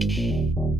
Oh.